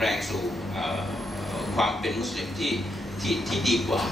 แปลงสู่ความเป็นมุสลิมที่ที่ที่ดีกว่า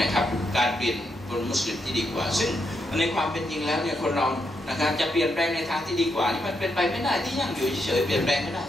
นะครับการเปลี่ยนเป็นมุสลิมที่ดีกว่า ซึ่งในความเป็นจริงแล้วเนี่ยคนเรานะครับจะเปลี่ยนแปลงในทางที่ดีกว่านี่มันเป็นไปไม่ได้ที่ยังอยู่เฉยเปลี่ยนแปลงไม่ได้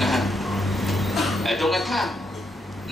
นะฮะตรงกันข้าม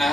นะ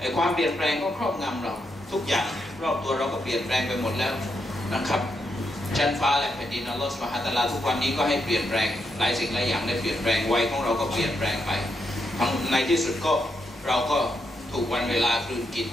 ไอ้ความเปลี่ยนแปลงก็ครอบงำเรา ทุกอย่างรอบตัวเราก็เปลี่ยนแปลงไปหมดแล้วนะครับ ชั้นฟ้าและแผ่นดินอัลลอฮฺสุบฮานตะลาทุกวันนี้ก็ให้เปลี่ยนแปลงหลายสิ่งหลายอย่างได้เปลี่ยนแปลงวัยของเราก็เปลี่ยนแปลงไปทั้งในที่สุดก็เราก็ถูกวันเวลากลืนกิน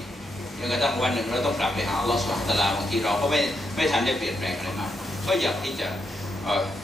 จนกระทั่งวันหนึ่งเราต้องกลับไปหาอัลลอฮฺสุบฮาตะลาบางทีเราก็ไม่ไม่ทันได้เปลี่ยนแปลงอะไรมากก็อยากที่จะ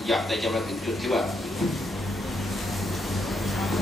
อยากแต่จะมาถึงจุดที่ว่า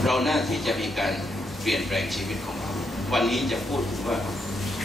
เราหน้าที่จะมีการเปลี่ยนแปลงชีวิตของเรา วันนี้จะพูดถึงว่า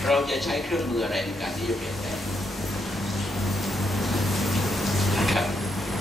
เราจะใช้เครื่องมืออะไรในการที่จะเปลี่ยนแปลง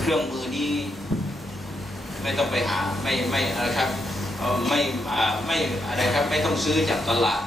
เครื่องมือนี้ไม่ต้องไปหาไม่ไม่นะครับไม่ไม่อะไรครับ ไม่ต้องซื้อจากตลาด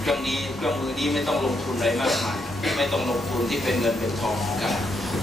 เครื่องนี้เครื่องมือนี้ไม่ต้องลงทุนอะไรมากมายไม่ต้องลงทุนที่เป็นเงินเป็นทองครับ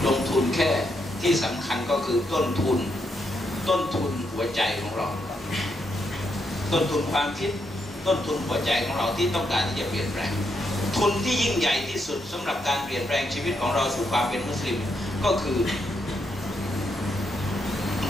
ลงทุนแค่ที่สำคัญก็คือต้นทุน ต้นทุนหัวใจของเรา ต้นทุนความคิดต้นทุนหัวใจของเราที่ต้องการที่จะเปลี่ยนแปลง ทุนที่ยิ่งใหญ่ที่สุดสำหรับการเปลี่ยนแปลงชีวิตของเราสู่ความเป็นมุสลิม ก็คือ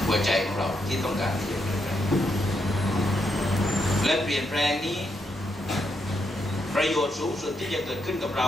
หัวใจของเราที่ต้องการที่จะเปลี่ยนแปลงและเปลี่ยนแปลงนี้ ประโยชน์สูงสุดที่จะเกิดขึ้นกับเรา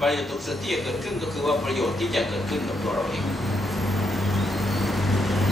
ประโยชน์สูงสุดที่จะเกิดขึ้นก็คือว่าประโยชน์ที่จะเกิดขึ้นกับตัวเราเอง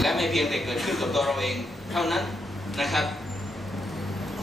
และไม่เพียงแต่เกิดขึ้นกับตัวเราเอง เท่านั้นนะครับ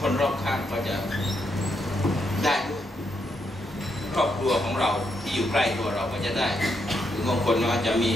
คนรอบข้างก็จะได้ด้วยครอบครัวของเราที่อยู่ใกล้ตัวเราก็จะได้หรือบางคนว่าจะมี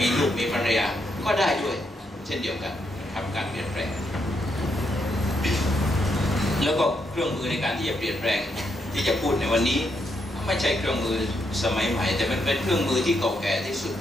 มีลูกมีภรรยาก็ได้ด้วย ช่นเดียวกันทำการเปลี่ยนแปลง แล้วก็เครื่องมือในการที่จะเปลี่ยนแปลงที่จะพูดในวันนี้ ไม่ใช่เครื่องมือสมัยใหม่ แต่มันเป็นเครื่องมือที่เก่าแก่ที่สุด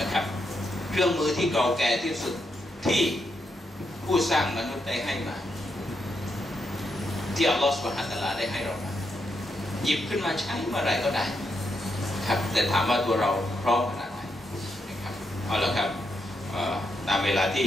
นะครับ เครื่องมือที่เก่าแก่ที่สุดที่ผู้สร้างมนุษย์ได้ให้มา ที่อัลลอฮฺสุบฮานตะลาได้ให้เรามาหยิบขึ้นมาใช้เมื่อไรก็ได้ ครับแต่ถามว่าตัวเราพร้อมขนาดไหนนะครับเอาละครับ ตามเวลาที่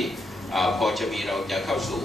พอจะมีเราจะเข้าสู่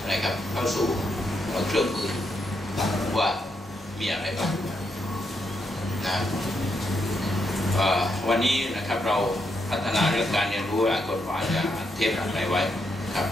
อะไรครับเข้าสู่เครื่องมือว่ามีอะไรบ้างนะวันนี้นะครับเราพัฒนาเรื่องการเรียนรู้อากฎหมายจะเทปอะไรไว้ครับ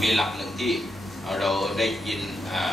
มีหลักหนึ่งที่เราได้ยิน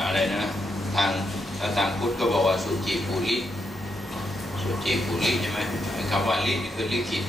อะไรนะทางทางพุทธก็บอกว่าสุจิปุริสุจิปุริใช่ไหมคำว่าลินี่คือลิขิต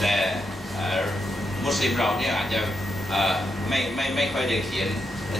แต่มุสลิมเราเนี่ยอาจจะไม่ไม่ไม่ค่อยได้เขียน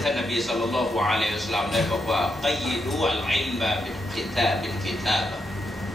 ท่านนบีสุลต่านละฮ์วอะลัยฮิสลามได้บอกว่ากัยดูอัลอิลมาบิลกิตาบิลกิตาบ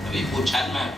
นบีพูดชัดมาก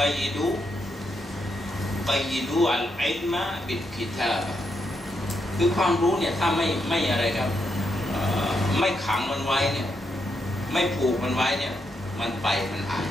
กัยดูกัยดูอัลอิลมาบิลกิตาบคือความรู้เนี่ยถ้าไม่ไม่อะไรครับไม่ขังมันไว้เนี่ยไม่ผูกมันไว้เนี่ยมันไปมันหาย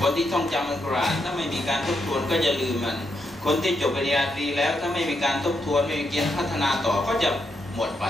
คนที่ต้องจำมันกรานถ้าไม่มีการทบทวนก็จะลืมมัน คนที่จบปริญญาตรีแล้วถ้าไม่มีการทบทวนไม่มีการพัฒนาต่อก็จะหมดไป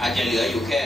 อาจจะเหลืออยู่แค่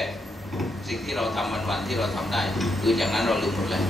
สิ่งที่เราทำวันๆที่เราทำได้คือจากนั้นเราลืมหมดเลย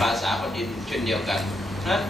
ภาษาปฏิทินเช่นเดียวกันนั้น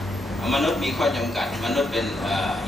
มนุษย์มีข้อจำกัด มนุษย์เป็น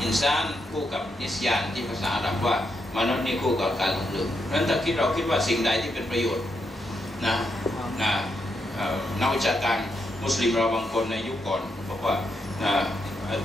อินซานคู่กับนิสยานที่ภาษาอาหรับว่ามนุษย์นี่คู่กับการหลงลืมนั้นถ้าคิดเราคิดว่าสิ่งใดที่เป็นประโยชน์นะนะนักวิชาการ มุสลิมเราบางคนในยุคก่อนบอกว่า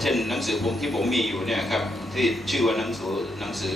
เช่นหนังสือผมที่ผมมีอยู่เนี่ยครับที่ชื่อว่าหนังสือหนังสือ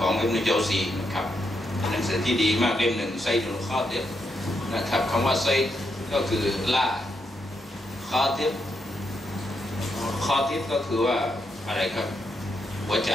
ของอิบนุโจซีนะครับหนังสือที่ดีมากเล่มหนึ่งไซดุลข้อเทียบนะครับคำว่าไซก็คือล่าข้อเทียบข้อเทียบก็คือว่าอะไรครับหัวใจ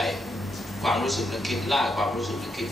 ความรู้สึกนึกคิดล่าความรู้สึกนึกคิด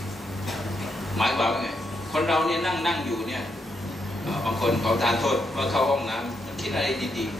หมายความว่าไงคนเราเนี่ยนั่งนั่งอยู่เนี่ย บางคนเขาทานโทษว่าเข้าห้องน้ำมันคิดอะไรดีๆ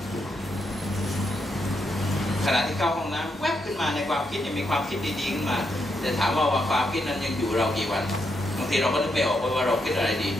ขณะที่เข้าห้องน้ำแวบขึ้นมาในความคิดยังมีความคิดดีๆขึ้นมา แต่ถามว่าวาความคิดนั้นยังอยู่เรากี่วันบางทีเราก็นึกไม่ออกว่าเราคิดอะไรดี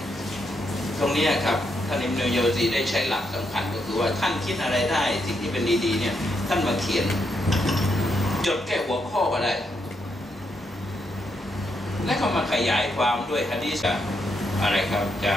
ตรงนี้ครับท่านอิมเนโยซีได้ใช้หลักสำคัญก็คือว่าท่านคิดอะไรได้สิ่งที่เป็นดีๆเนี่ย ท่านมาเขียน จดแก้หัวข้อก็ได้ และก็มาขยายความด้วยฮะดีษอะไรครับจะ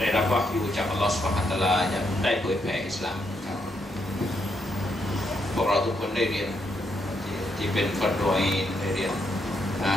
ได้รับว่าอยู่จากอัลลอฮฺสุบฮานตะลาจะได้เผยแผ่อิสลามครับวกเราทุกคนได้เรียนที่ที่เป็นคนรวยได้เรียนนะ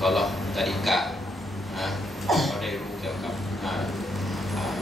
ก็ลอตาริกะนะก็ได้รู้เกี่ยวกับ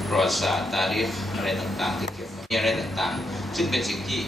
ประวัติศาสตร์ตารีฟอะไรต่างๆที่เกี่ยวกับมีอะไรต่างๆ ซึ่งเป็นสิ่งที่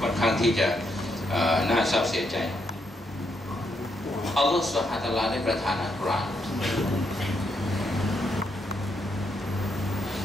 ค่อนข้างที่จะน่าเศร้าเสียใจอัลลอฮฺสุบฮานะฮูวะตะลาได้ประทานอัลกุรอาน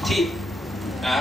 ที่นะ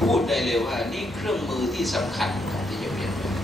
พูดได้เลยว่านี่เครื่องมือที่สำคัญของที่จะเปลี่ยนแปลง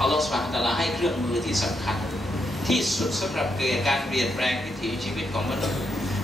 อัลลอฮฺสุบฮานตะลาให้เครื่องมือที่สำคัญ ที่สุดสำหรับเกิดการเปลี่ยนแปลงวิถีชีวิตของมนุษย์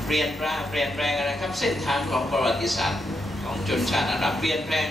เปลี่ยนแปลงเปลี่ยนแปลงอะไรครับ เส้นทางของประวัติศาสตร์ของชนชาติอาหรับเปลี่ยนแปลง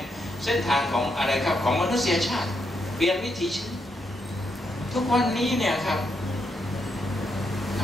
เส้นทางของอะไรครับของมนุษยชาติ เปลี่ยนวิถีชีวิตทุกวันนี้เนี่ยครับ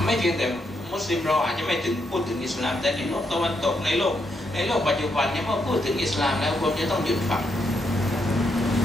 ไม่เพียงแต่ มุสลิมเราอาจจะไม่ถึงพูดถึงอิสลาม แต่ในโลกตะวันตกในโลก ในโลกปัจจุบันเนี่ยเมื่อพูดถึงอิสลามแล้วคนจะต้องหยุดฟัง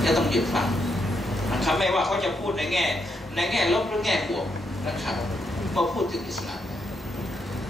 จะต้องหยุดฟังนะครับไม่ว่าเขาจะพูดในแง่ ในแง่ลบหรือแง่บวกนะครับเมื่อพูดถึงอิสลาม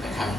นะครับ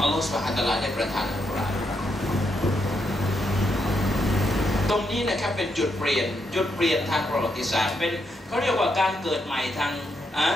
อัลลอฮฺสุบฮานะฮูวะตะลาได้ประทานอัลกุรอานตรงนี้นะครับเป็นจุดเปลี่ยนจุดเปลี่ยนทางประวัติศาสตร์ เป็นเขาเรียกว่าการเกิดใหม่ทางอะ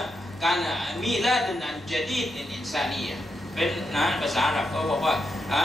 การมีลาดุนันจดีดในอินซานียเป็นนะภาษาอาหรับเขาบอกว่าอะ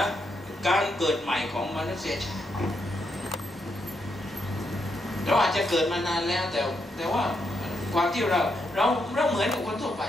การเกิดใหม่ของมนุษยชาติเราอาจจะเกิดมานานแล้วแต่แต่ว่าความที่เราเราเราเหมือนกับคนทั่วไป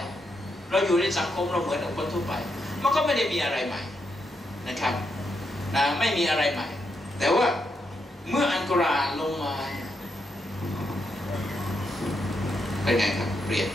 เราอยู่ในสังคมเราเหมือนกับคนทั่วไป มันก็ไม่ได้มีอะไรใหม่นะครับนะไม่มีอะไรใหม่ แต่ว่าเมื่ออันกรานลงมาเป็นไงครับเปลี่ยน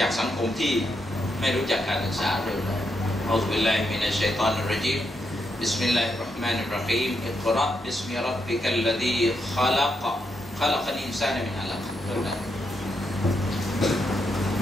จากสังคมที่ไม่รู้จักการศึกษาเริ่มเลยอัลลอฮฺบิลลาฮิมินัชชัยฏอนรจีม بسم الله الرحمن الرحيم اقرأ باسم ربك الذي خلق خلق الإنسان من علق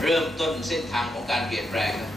เริ่มต้นเส้นทางของการเปลี่ยนแปลงครับ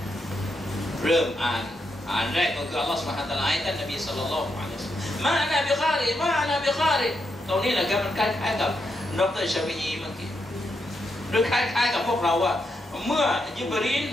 เริ่มอ่านอ่านแรกก็คืออัลลอฮฺสุบฮานตะลาให้ท่านนบีสัลลัลลอฮุอะลัยฮิวะซัลลัมมาอานาบิคาริมาอานาบิคาริตรงนี้แหละครับมันคล้ายๆกับดรชาบีเมื่อกี้หรือคล้ายๆกับพวกเราว่า เมื่อยิบรีน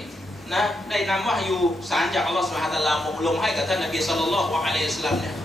นะได้นำวะฮยูสารจากอัลลอฮฺสุบฮานตะลาลงให้กับท่านนบีสัลลัลลอฮุอะลัยฮิวะซัลลัมเนี่ย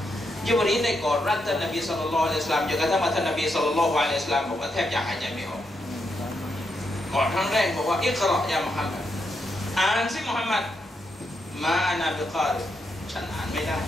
ยิบรีนได้กอดรัดท่านนบีสัลลัลลอฮุอะลัยฮิวะซัลลัมจนกระทั่งมาท่านนบีสัลลัลลอฮุอะลัยฮิวะซัลลัมบอกว่าแทบจะหายใจไม่ออกกอดครั้งแรกบอกว่าอิกรอยามุฮัมมัดอ่านสิมุฮัมมัดมาอานาบิการิฉันอ่านไม่ได้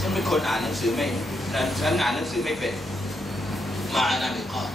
ฉันเป็นคนอ่านหนังสือไม่ฉันอ่านหนังสือไม่เป็นมาอานาบิการิ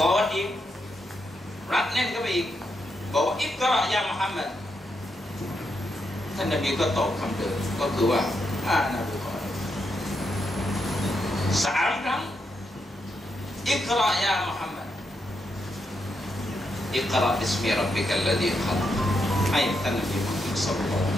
กอดอีก รัดแน่นก็ไปอีก บอกว่าอิบกระยามุฮัมมัดท่านนบีก็ตอบคำเดิมก็คือว่าอ่านาบุคอสามครั้งอิกรายามุฮัมมัดอิกราอิสมิรับบิกัลลดีขัลให้ท่านนบีมุฮัมมัดสุลต่าน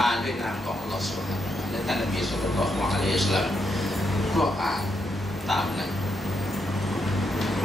อ่านด้วยนามของ Allah สุลต่านและท่านนบีสุลต่านของอะลัยฮิสลามก็อ่านตามนั้น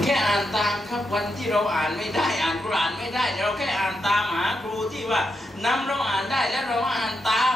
แค่อ่านตามครับวันที่เราอ่านไม่ได้อ่านกุรอานไม่ได้ เราแค่อ่านตามหาครูที่ว่านำเราอ่านได้แล้วเราอ่านตาม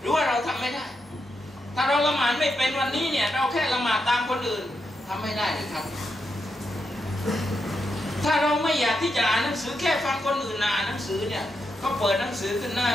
หรือว่าเราทำไม่ได้ ถ้าเราละหมาดไม่เป็นวันนี้เนี่ย เราแค่ละหมาดตามคนอื่นทำไม่ได้เลยครับ ถ้าเราไม่อยากที่จะอ่านหนังสือแค่ฟังคนอื่นอ่านหนังสือเนี่ย ก็เปิดหนังสือขึ้นหน้า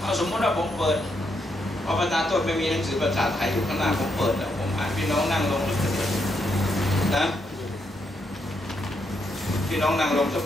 เอาสมมติว่าผมเปิดพอประธานโทษไม่มีหนังสือภาษาไทยอยู่ข้างหน้าผมเปิดแล้วผมอ่านพี่น้องนั่งลง นะพี่น้องนั่งลงสัก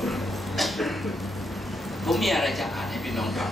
ผมมีอะไรจะอ่านให้พี่น้องฟัง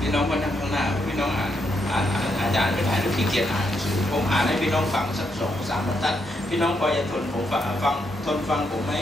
พี่น้องก็นั่งข้างหน้าพี่น้องอ่านอ่านอ่านอาจารย์ไม่ได้หรือขี้เกียจอ่านผมอ่านให้พี่น้องฟังสักสองสามบรรทัด พี่น้องพอจะทนผมฟังฟังทนฟังผมไหม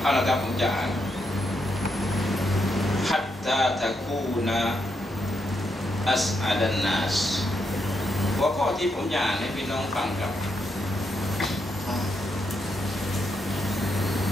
เอาละครับผมจะอ่านฮัตตาตะคูนาอัสอาดันนัส หัวข้อที่ผมอ่านให้พี่น้องฟังกับ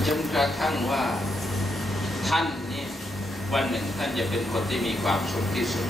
จนกระทั่งว่าท่านนี่วันหนึ่งท่านจะเป็นคนที่มีความสุขที่สุด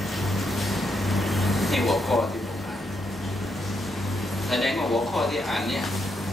ในหัวข้อที่ผมอ่านแสดงว่าหัวข้อที่อ่านเนี่ย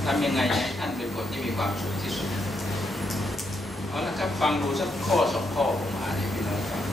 ทำยังไงให้ท่านเป็นคนที่มีความสุขที่สุดเอาละครับฟังดูสักข้อสองข้อผมอ่านให้พี่น้องฟัง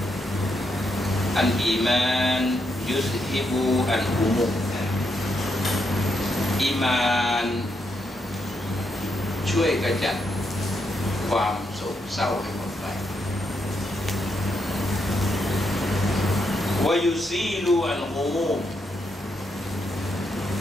อันอีมานยุสฮิบูอันอุมุ อีมานช่วยกระจัดความโศกเศร้าให้หมดไปวายุซีลูอัลโม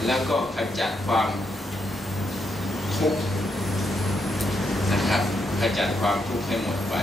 แล้วก็ขจัดความทุกข์นะครับขจัดความทุกข์ให้หมดไป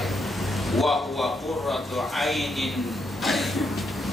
วะฮุวะกุรตุไอนิน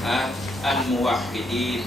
อะอันมุวะฮิดีน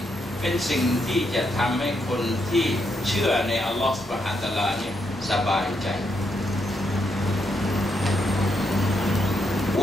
เป็นสิ่งที่จะทำให้คนที่เชื่อในอัลลอฮฺสุบฮานตะลาเนี่ยสบายใจ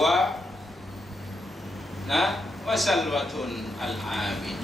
วะนะวะสัลวะตุนอัลอาบิน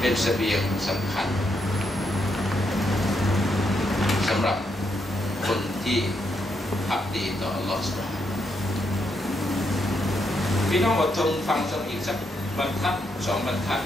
เป็นเสบียงสำคัญสำหรับคนที่พักดีต่ออัลลอฮฺสุบฮานพี่น้องอดทนฟังสักอีกสัก บรรทัดสองบรรทัด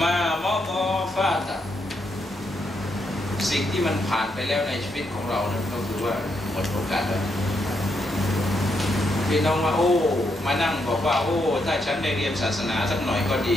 มามอตอฟาตะสิ่งที่มันผ่านไปแล้วในชีวิตของเรานั้นก็คือว่าหมดโอกาสแล้วพี่น้องว่าโอ้ มานั่งบอกว่า โอ้ ถ้าฉันได้เรียนศาสนาสักหน่อยก็ดี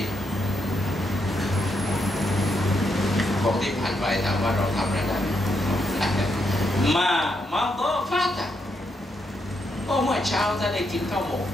ของที่ผ่านไปถามว่าเราทำอะไรได้ไหมมามาตอฟาตะโอ้เมื่อเช้าถ้าได้กินข้าวหมก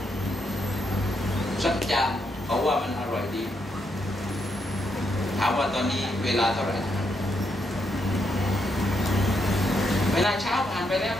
สักจาน เขาว่ามันอร่อยดี ถามว่าตอนนี้เวลาเท่าไหร่ เวลาเช้าผ่านไปแล้ว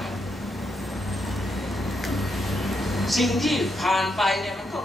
สิ่งที่ผ่านไปเนี่ยมันก็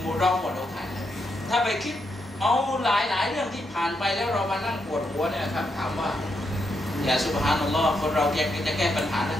หมดเราหมดโอกาสแล้วถ้าไปคิดเอาหลายหลายเรื่องที่ผ่านไปแล้วเรามานั่งปวดหัวเนี่ยครับ ถามว่าอย่าสุภาพนัลลอฮ์คนเราแก้จะแก้ปัญหาได้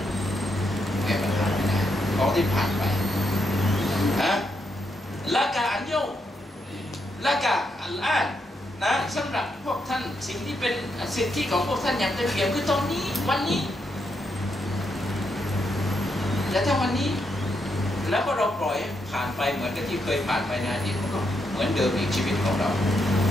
แก้ปัญหาไม่ได้ของที่ผ่านไปฮะกาอันโยละกา อัลอานนะสำหรับพวกท่านสิ่งที่เป็นสิทธิของพวกท่านอย่างเต็มเปี่ยมคือตอนนี้วันนี้แต่ถ้าวันนี้แล้วก็เราปล่อยผ่านไปเหมือนกับที่เคยผ่านไปในอดีตก็เหมือนเดิมอีกชีวิตของเรา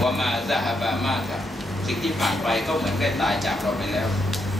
ว่ามาซาฮาบามากครับสิ่งที่ผ่านไปก็เหมือนได้ตายจากเราไปแล้ว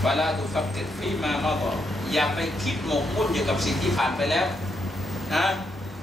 เวลาดูฟักติดฟีมามาบอกอย่าไปคิดหมกมุ่นอยู่กับสิ่งที่ผ่านไปแล้วนะ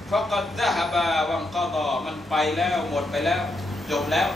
เพราะก็ซาฮาบาวังกอดอมันไปแล้วหมดไปแล้ว จบแล้ว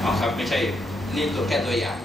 เอาครับไม่ใช่นี่ตัวแค่ตัวอย่าง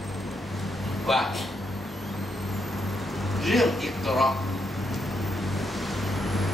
ว่า เรื่องอิกรอ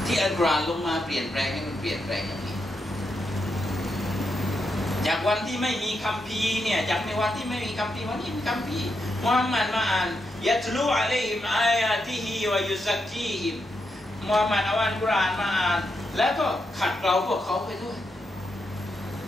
ที่อัลกุรอานลงมาเปลี่ยนแปลงให้มันเปลี่ยนแปลงอย่างนี้ จากวันที่ไม่มีคัมภีเนี่ย จากในวันที่ไม่มีคัมภีวันนี้มีคัมภีมุฮัมมัดมาอ่านยัตลูอะลัยฮิมอายาติฮิวะยุซักกีฮิมมุฮัมมัดเอาอัลกุรอานมาอ่าน แล้วก็ขัดเราพวกเขาไปด้วย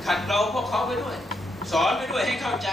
ขัดเราพวกเขาไปด้วย สอนไปด้วยให้เข้าใจ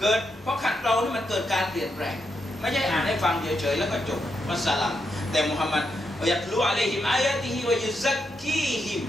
เกิดเพราะขัดเรานี่มันเกิดการเปลี่ยนแปลง ไม่ใช่อ่านให้ฟังเฉยๆแล้วก็จบมัสลัมแต่มุฮัมมัดอยัตลูอะลัยฮิมอายาติฮิวยุซักกีฮิม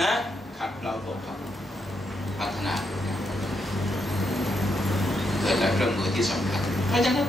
นะขัดเราพวกเขาพัฒนาเกิดจากเครื่องมือที่สำคัญเพราะฉะนั้น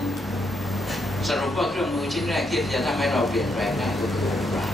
สรุปว่าเครื่องมือชิ้นแรกที่จะทำให้เราเปลี่ยนแปลงได้ก็คืออัลกุรอาน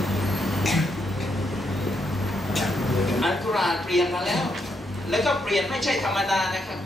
อัลกุรอานเปลี่ยนมาแล้ว แล้วก็เปลี่ยนไม่ใช่ธรรมดานะครับ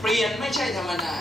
เปลี่ยนไม่ใช่ธรรมดา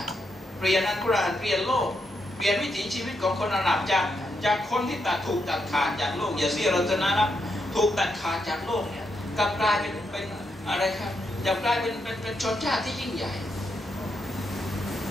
เปลี่ยนอัลกุรอานเปลี่ยนโลก เปลี่ยนวิถีชีวิตของคนอาหรับจากจากคนที่ตัดถูกตัดขาดจากโลกอย่าเสียเราจะนะครับถูกตัดขาดจากโลกเนี่ยกลับกลายเป็นเป็นอะไรครับจะกลายเป็นเป็นเป็นชนชาติที่ยิ่งใหญ่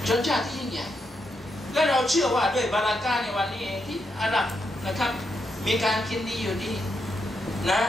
ชนชาติที่ยิ่งใหญ่ และเราเชื่อว่าด้วยบาราก้าในวันนี้เองที่อาหรับนะครับ มีการกินดีอยู่ดีนะ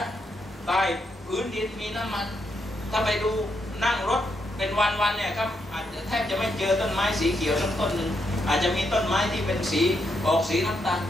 ใต้พื้นดินมีน้ำมัน ถ้าไปดูนั่งรถเป็นวันๆเนี่ยครับอาจจะแทบจะไม่เจอต้นไม้สีเขียวสักต้นหนึ่งอาจจะมีต้นไม้ที่เป็นสีออกสีน้ำตาล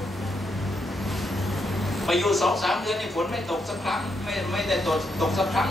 ไปอยู่สองสามเดือนนี่ฝนไม่ตกสักครั้ง ไม่ไม่ได้ตกตกสักครั้ง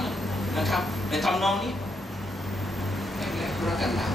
นะครับในทำนองนี้แรกๆรักกันหนา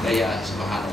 แต่ยาสบาย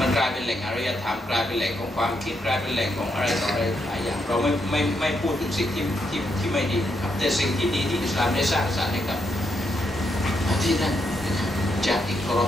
มันกลายเป็นแหล่งอารยธรรมกลายเป็นแหล่งของความคิดกลายเป็นแหล่งของอะไรต่ออะไรหลายอย่างเราไม่ไม่ไม่พูดถึงสิ่งที่ที่ที่ไม่ดีนะครับแต่สิ่งที่ดีที่อิสลามได้สร้างสรรค์ให้กับที่นั่นจากอิกรอ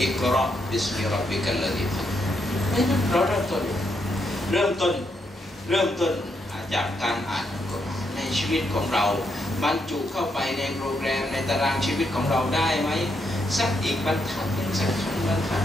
อิกรอบิสมิรับบิกัลลดีฟัเราเริ่มต้นเริ่มต้นเริ่มต้นจากการอ่านอัลกุรอานในชีวิตของเราบรรจุเข้าไปในโปรแกรมในตารางชีวิตของเราได้ไหมสักอีกบรรทัดหนึ่งสักคำบรรทัด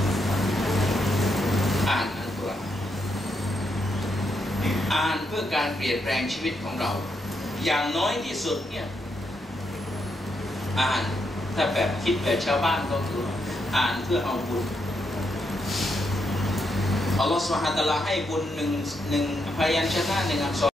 อ่านอัลกุรอาน อ่านเพื่อการเปลี่ยนแปลงชีวิตของเรา อย่างน้อยที่สุดเนี่ยอ่านถ้าแบบคิดแบบชาวบ้านก็คืออ่านเพื่อเอาบุญอัลลอฮฺสุฮานะตะลาให้บุญหนึ่งหนึ่งพยัญชนะหนึ่งอักษร